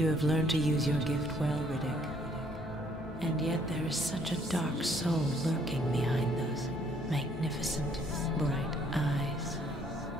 You have learned to use your gift well, Riddick. And yet there is such a dark soul lurking behind those magnificent, bright eyes.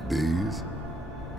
These?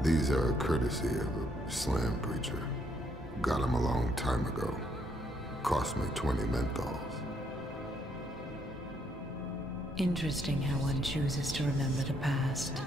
These are a courtesy of a slam preacher. Got him a long time ago. Cost me 20 menthols. Interesting how one chooses to remember the past.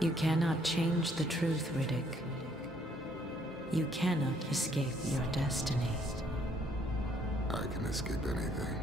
You cannot change the truth, Riddick. You cannot escape your destiny. I can escape anything.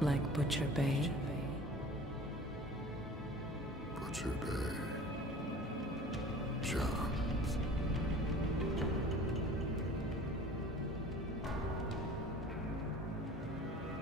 Like Butcher Bay? Butcher Bay. John.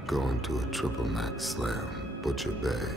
Going to a triple max slam, Butcher Bay.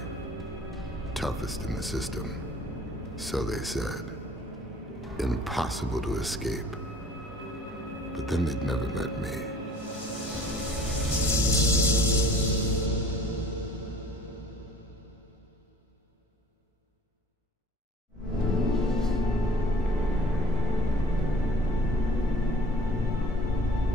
Toughest in the system. So they said. Impossible to escape. But then they'd never met me.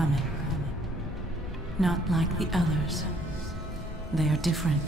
Coming. Not like the others. They are different.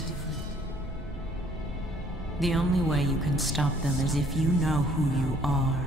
The only way you can stop them is if you know who you are,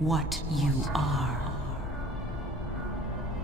what you are.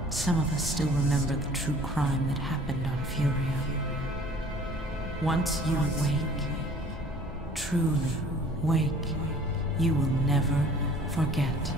Some of us still remember the true crime that happened on Furya. Once you wake, truly wake, you will never forget.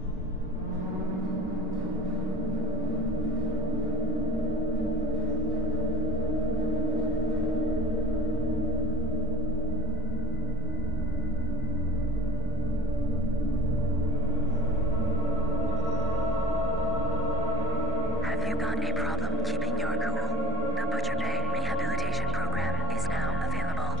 Not a problem keeping your cool, the Butcher Bay Rehabilitation Program is now available.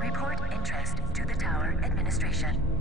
Report interest to the Tower Administration.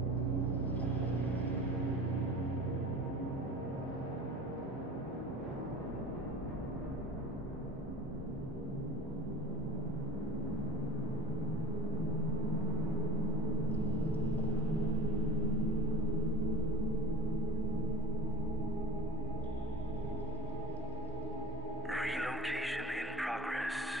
Relocation in progress.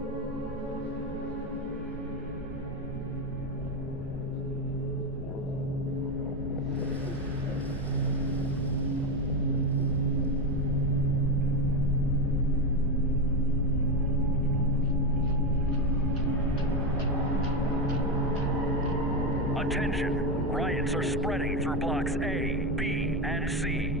Attention! Riots are spreading through blocks A, B, and C.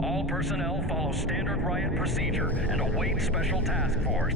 All personnel follow standard riot procedure and await special task force.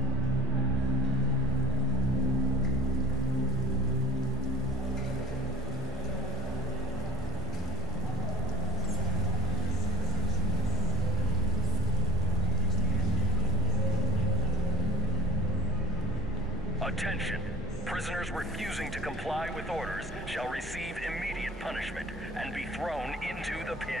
Attention! Prisoners refusing to comply with orders shall receive immediate punishment and be thrown into the pit.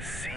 Sí.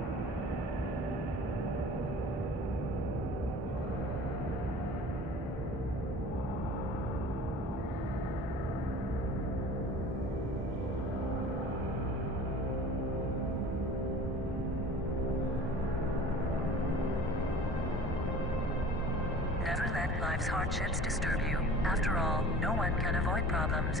Hardships disturb you. After all, no one can avoid problems.